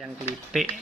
yang klitik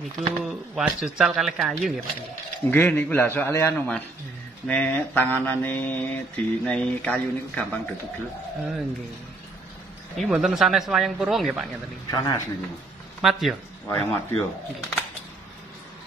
niku wajucal kalih kayu ya Pak. Nggih niku lha soalé anu Mas. Hmm. Nek tanganane dinei kayu niku gampang detegel. Oh nggih. Iki wonten sanes wayang purwa nggih Pak ngeten iki. Sanes niku. Madya. Wayang Madya. Nggih.